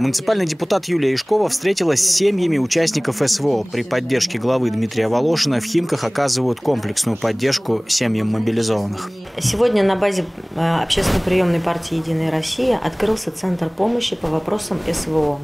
Муниципальный депутат Юлия Ишкова встретилась с семьями участников СВО. При поддержке главы Дмитрия Волошина в Химках оказывают комплексную поддержку семьям мобилизованных. Сегодня на базе э, общественно-приемной партии «Единая Россия» открылся Центр помощи по вопросам СВО.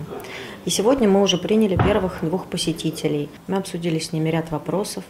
И сегодня мы уже приняли первых двух посетителей. Мы обсудили с ними ряд вопросов,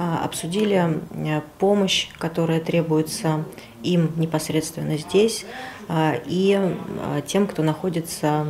а, обсудили э, помощь, которая требуется им непосредственно здесь, а, и а, тем, кто находится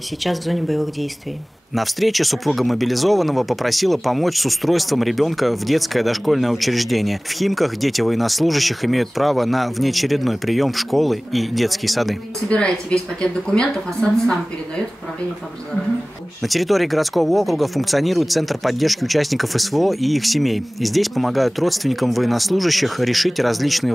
сейчас в зоне боевых действий. На встрече супруга мобилизованного попросила помочь с устройством ребенка в детское дошкольное учреждение. В Химках дети военнослужащих имеют право на внеочередной прием в школы и детские сады. Собираете весь пакет документов, а сад сам передает в управление по образованию. На территории городского округа функционирует Центр поддержки участников СВО и их семей. Здесь помогают родственникам военнослужащих решить различные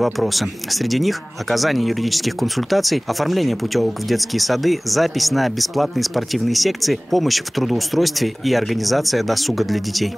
вопросы. Среди них оказание юридических консультаций, оформление путевок в детские сады, запись на бесплатные спортивные секции, помощь в трудоустройстве и организация досуга для детей.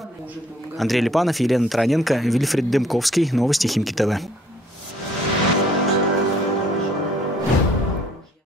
Андрей Липанов, Елена Тараненко, Вильфред Дымковский. Новости Химки ТВ.